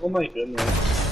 Oh my goodness.